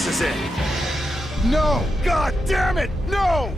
This is it. No! God damn it! No!